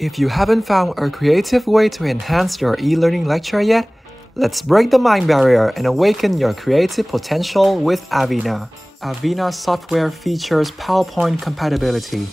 If you haven't found a creative way to enhance your e-learning lecture yet, let's break the mind barrier and awaken your creative potential with Avina. Avina software features PowerPoint compatibility.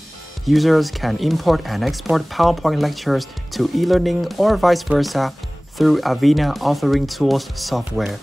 Users can import and export PowerPoint lectures to e-learning or vice versa through Avina Authoring Tools software.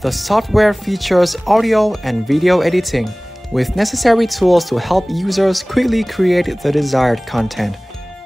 The software features audio and video editing with necessary tools to help users quickly create the desired content.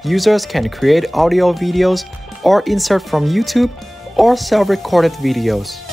Users can create audio videos or insert from YouTube or self-recorded videos.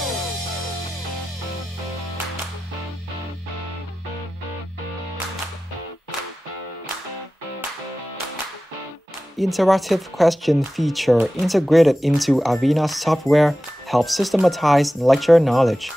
Interactive question feature integrated into Avina software helps systematize lecture knowledge.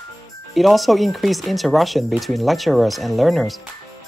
It also increases interaction between lecturers and learners.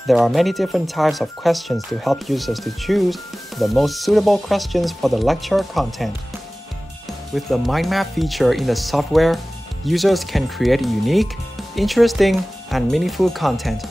There are many different types of questions to help users to choose the most suitable questions for the lecture content. With the mind map feature in the software, users can create unique, interesting, and meaningful content.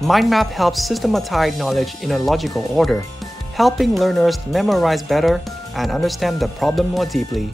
Mind map helps systematize knowledge in a logical order, helping learners memorize better and understand the problem more deeply.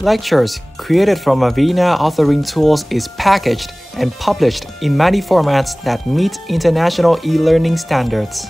Lectures created from Avina authoring tools is packaged and published in many formats that meet international e-learning standards.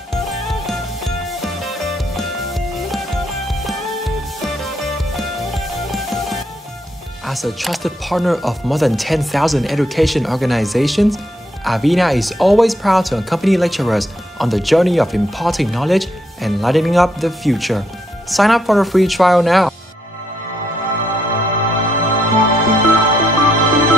As a trusted partner of more than 10,000 education organizations, Avina is always proud to accompany lecturers on the journey of imparting knowledge and lighting up the future. Sign up for a free trial now.